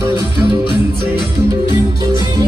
पच पो कञ्चय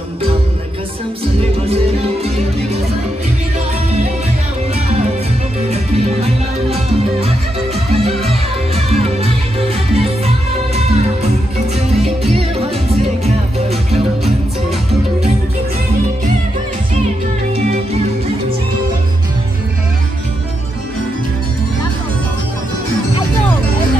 some pop like a Samsung.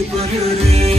पर्यो रे